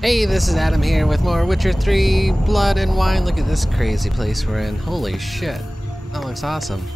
Hey, this is Adam here with more Witcher 3 Blood and Wine. Look at this crazy place we're in. Holy shit. That looks awesome.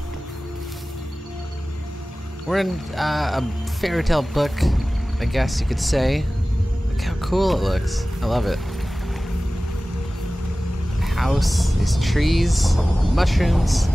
We're in uh, a fairy tale book, I guess you could say. Look how cool it looks. I love it. House, these trees, mushrooms.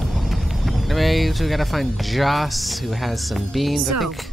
Anyways, we gotta find Joss, who has some beans, I So, think.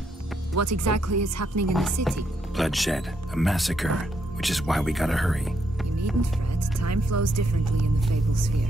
what exactly is happening in the city? Bloodshed, a massacre, which is why we gotta hurry. You needn't fret. Time flows differently in the Fable Sphere.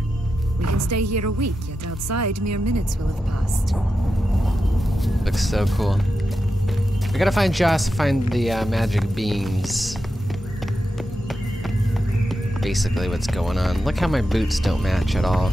We can stay here a week, yet outside, mere minutes will have passed. Looks so cool. We gotta find Joss, find the uh, magic beans. Basically what's going on. Look how my boots don't match at all.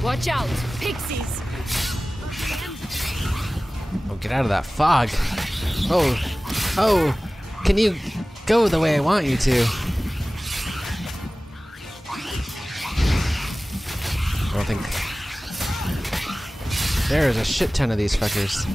Watch out! Pixies! Oh, get out of that fog. Oh, oh, can you go the way I want you to? I don't think... There's a shit ton of these fuckers.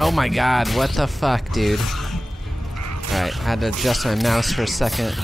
Oh my god, what the fuck, dude? Alright, I had to adjust my mouse for a second.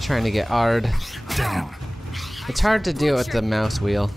Trying to get Ard. Damn. It's hard to do it with the mouse wheel.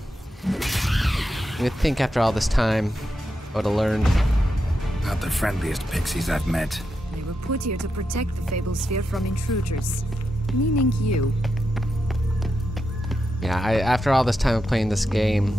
You would think after all this time, I would have learned. Not the friendliest pixies I've met. They were put here to protect the Fable Sphere from intruders. Meaning you. Yeah, I, after all this time of playing this game,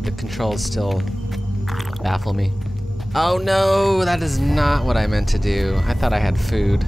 the controls still baffle me. Oh no, that is not what I meant to do. I thought I had food.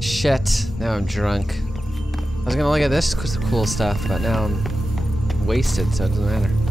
Shit, now I'm drunk. I was gonna look at this cool stuff, but now I'm wasted, so it doesn't matter.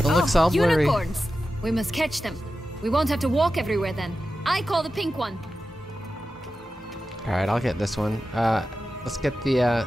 It looks all blurry. unicorns! We must catch them. We won't have to walk everywhere then. I call the pink one. Alright, I'll get this one. Uh, let's get the, uh...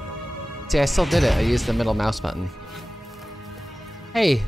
See, I still did it. I used the middle mouse button. Hey!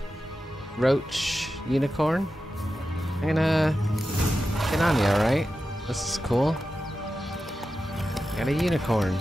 Roach Unicorn? I'm gonna... Get on you, alright? This is cool. Got a unicorn.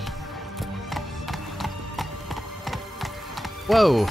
Whoa!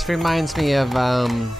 This reminds me of, um...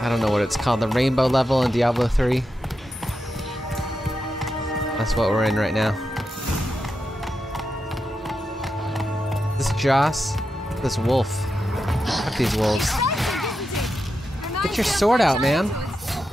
I don't know what it's called, the rainbow level in Diablo 3. That's what we're in right now. This Joss, this wolf. Fuck these wolves. Get your sword out, man.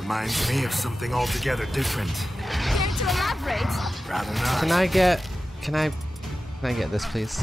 Reminds me of something altogether different. To elaborate? Rather not. Can I get? Can I? Can I get this, please?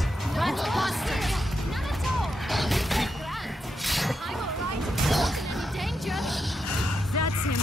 That's him.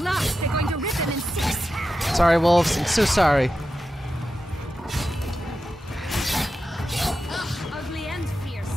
Glass! They're going to rip him in six! Sorry, wolves. I'm so sorry. Ugly and fierce.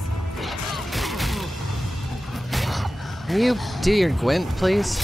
Can you do your Quen, please?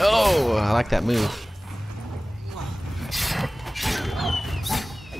Oh, I like that move.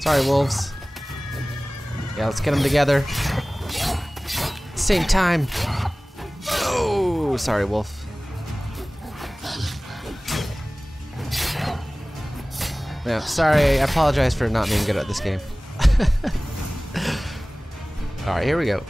Sorry, wolves. Yeah, let's get them together. Same time. Oh, sorry, wolf. Yeah, sorry. I apologize for not being good at this game. All right, here we go.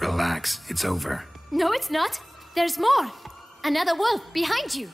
Relax, it's over. No, it's not. There's more. Another wolf behind you.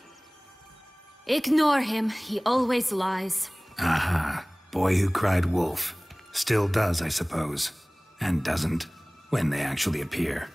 Ignore him. He always lies. Aha. Boy who cried wolf. Still does, I suppose. And doesn't, when they actually appear.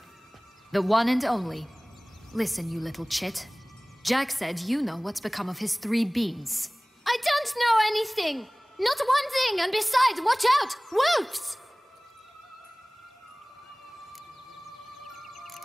The one and only. Listen, you little chit. Jack said you know what's become of his three beans. I don't know anything! Not one thing, and besides, watch out! Wolves!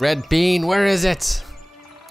Red bean, where is it?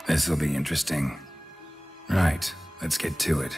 This'll be interesting. Right, let's get to it.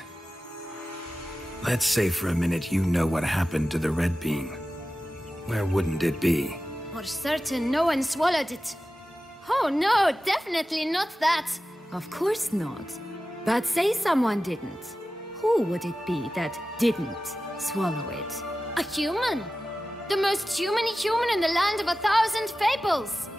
Let's say for a minute you know what happened to the red bean. Where wouldn't it be? For certain, no one swallowed it. Oh no, definitely not that. Of course not. But say someone didn't. Who would it be that didn't swallow it? A human. The most human human in the land of a thousand fables.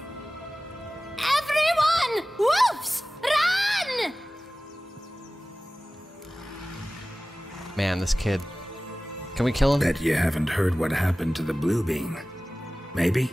Everyone! Wolves! Run! Man, this kid. Can we kill him? Bet you haven't heard what happened to the blue bean. Maybe?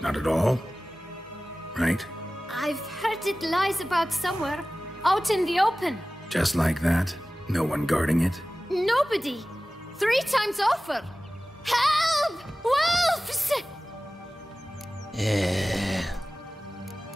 Not at all? Right? I've heard it lies about somewhere. Out in the open. Just like that? No one guarding it? Nobody. Three times over. Help! Wolves! Yeah.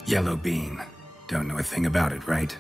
Yellow bean. Don't know a thing about it, right?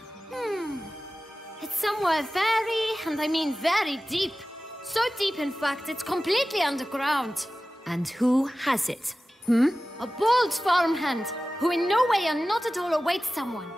It's somewhere very, and I mean very deep. So deep, in fact, it's completely underground. And who has it? Hmm? A bold farmhand who in no way and not at all awaits someone.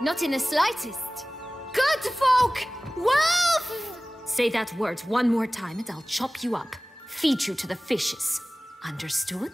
Not in the slightest. Good folk! Wolf! Say that word one more time and I'll chop you up. Feed you to the fishes. Understood?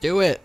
Do it.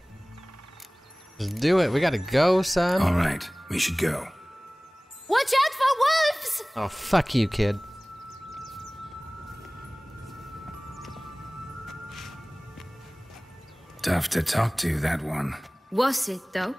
Just do it. We gotta go, son. All right, we should go. Watch out for wolves! Oh, fuck you, kid. Tough to talk to, that one. Was it, though?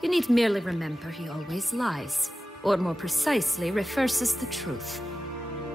You need merely remember he always lies. Or more precisely, reverses the truth.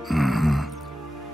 Hmm.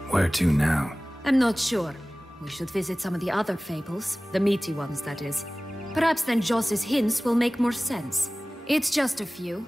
Where to now? I'm not sure. We should visit some of the other fables, the meaty ones, that is. Perhaps then Joss's hints will make more sense. It's just a few.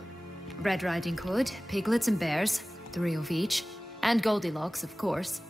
Red Riding Hood, piglets and bears, three of each. And Goldilocks, of course.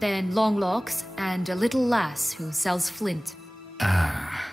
Then Longlocks and a little lass who sells flint. Ah,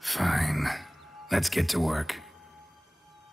fine. Let's get to work.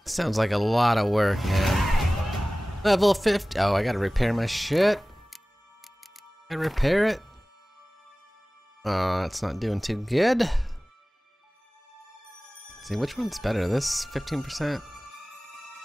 Sounds like a lot of work, man. Level 50. Oh, I gotta repair my shit. I repair it. Uh, it's not doing too good. see, which one's better? This 15%?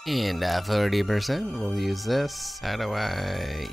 And uh, 40%. We'll use this. How do I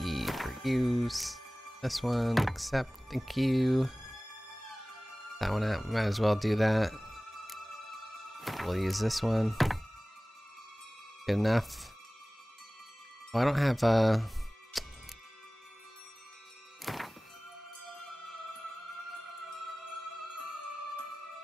use? This one, accept, thank you. That one out, might as well do that. We'll use this one. Good enough. Oh, I don't have, uh...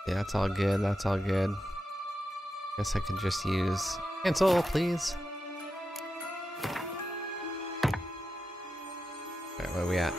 Yeah, that's all good, that's all good. Guess I could just use... Cancel, please! Alright, where are we at?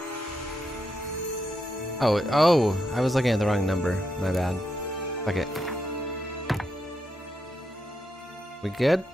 Oh, oh! I was looking at the wrong number. My bad. Fuck it. We good?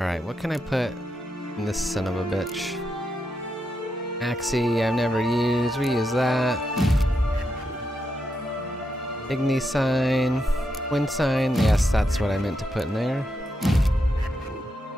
Alright, what can I put in this son of a bitch? Axii, I've never used. We use that. Igni sign. Wind sign. Yes, that's what I meant to put in there.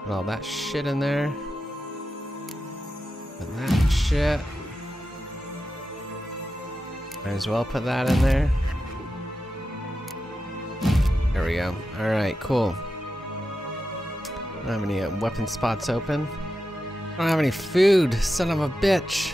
Put all that shit in there. Put that shit. Might as well put that in there. There we go. Alright, cool. I don't have any uh, weapon spots open. I don't have any food, son of a bitch.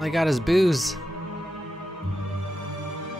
All I got is booze.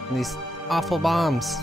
And these awful bombs.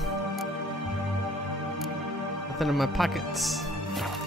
Nothing in my pockets.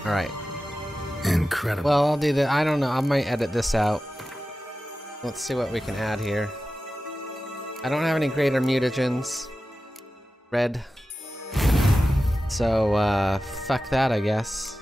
Alright. Incredible. Well, I'll do that. I don't know. I might edit this out. Let's see what we can add here. I don't have any greater mutagens. Red. So, uh, fuck that, I guess.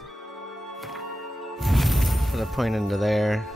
Put a point into there.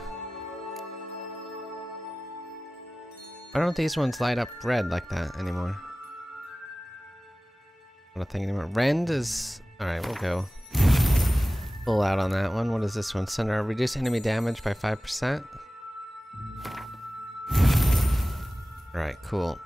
Why don't these ones light up red like that anymore? I don't think anymore. Rend is... Alright, we'll go. Full out on that one. What is this one? Center. Reduce enemy damage by 5%. Alright, cool.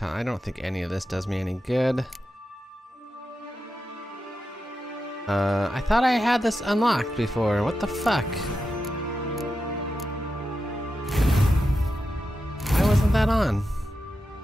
I don't think any of this does me any good. Uh, I thought I had this unlocked before. What the fuck? Why wasn't that on?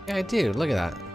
Yeah, I do. Look at that.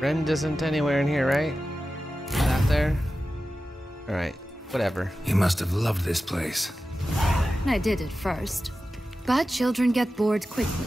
Rend isn't anywhere in here, right? Is that there? Alright, whatever. You must have loved this place. I did at first. But children get bored quickly.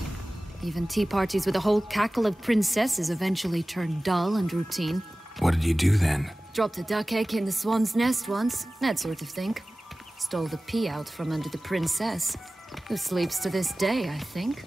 Even tea parties with a whole cackle of princesses eventually turn dull and routine. What did you do then? Dropped a duck egg in the swan's nest once, that sort of thing. Stole the pea out from under the princess, who sleeps to this day, I think.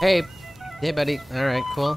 Hey, hey, buddy. All right, cool.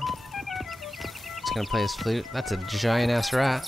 Just gonna play his flute. That's a giant ass rat.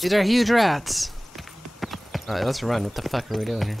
These are huge rats. Alright, let's run. What the fuck are we doing here?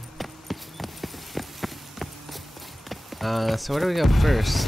Uh, so where do we go first?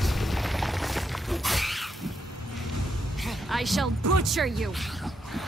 I shall butcher you.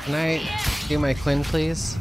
Can I do my Quen, please?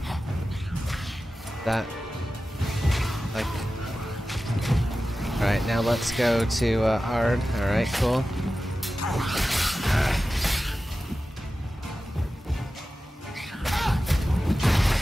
That, now let's go to uh, Ard. Alright, cool.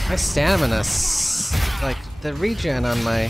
My stamina's like the regen on my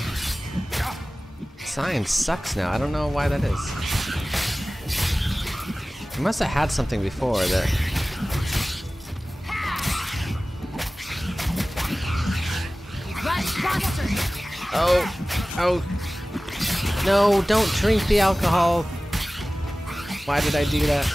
sign sucks now. I don't know why that is. I must have had something before that. Oh, oh. No, don't drink the alcohol. Why did I do that?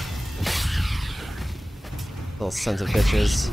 Little sons of bitches.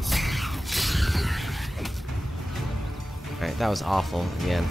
Alright, that was awful again.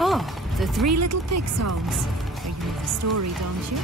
Oh, the three little pig songs. You know the story, don't you?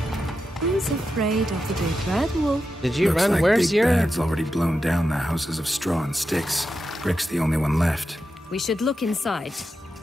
Who's afraid of the big red wolf? Did you Looks run? like Where's Big your... Bad's already blown down the houses of straw and sticks. Rick's the only one left. We should look inside.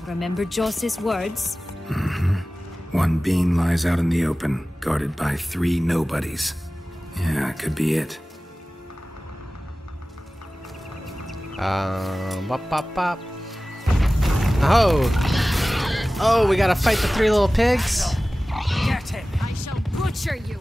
Remember Joss's words? One bean lies out in the open, guarded by three nobodies. Yeah, could be it. Um, bop, bop, bop. Oh! Oh, we gotta fight the three little pigs? Get him! I shall butcher you.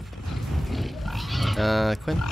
Uh, Quen?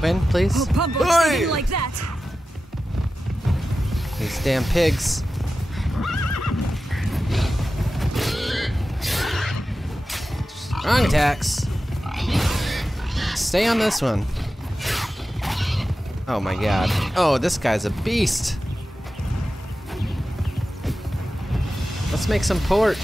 Quen, please? Oh, Pumbo, Oi! like that. These damn pigs. Strong attacks. Stay on this one. Oh my god. Oh, this guy's a beast. Let's make some pork.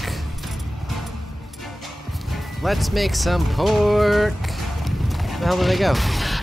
Let's make some pork. Where the hell did they go?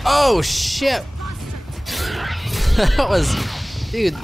Oh shit! that was, dude.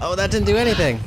Oh, that didn't do anything.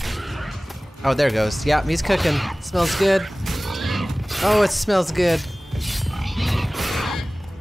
Oh, there goes. Yeah, he's cooking. Smells good. Oh, it smells good.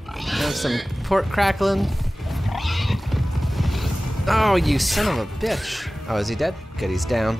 Have some pork crackling. Oh, you son of a bitch. Oh, is he dead? Good, he's down.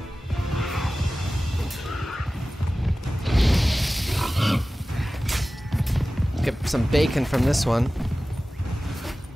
Get some bacon from this one.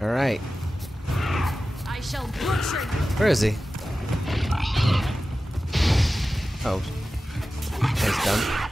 Alright. I shall butcher you. Where is he? Oh. He's done.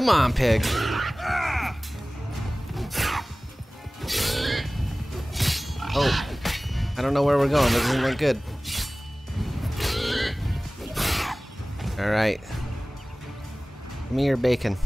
Come on, pig. Oh. I don't know where we're going. This doesn't look good. Alright. Give me your bacon.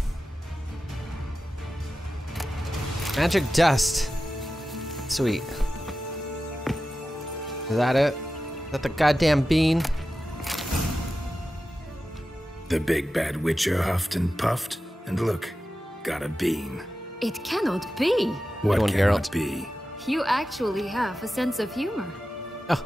Magic dust. Sweet. Is that it? Is that the goddamn bean? The big bad witcher huffed and puffed, and look, got a bean. It cannot be. What one, can Geralt. it be? You actually have a sense of humor.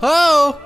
Oh!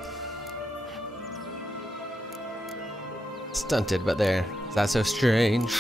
Stunted, but there. Is that so strange?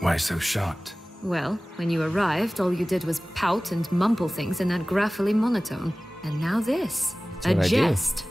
Why so shocked? Well, when you arrived, all you did was pout and mumble things in that graphily monotone. And now this. That's a what I do. jest.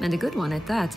And a good one at that.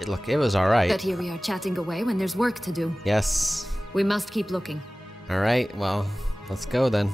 It- Look, it was alright. But here we are chatting away when there's work to do. Yes. We must keep looking. Alright, well, let's go then.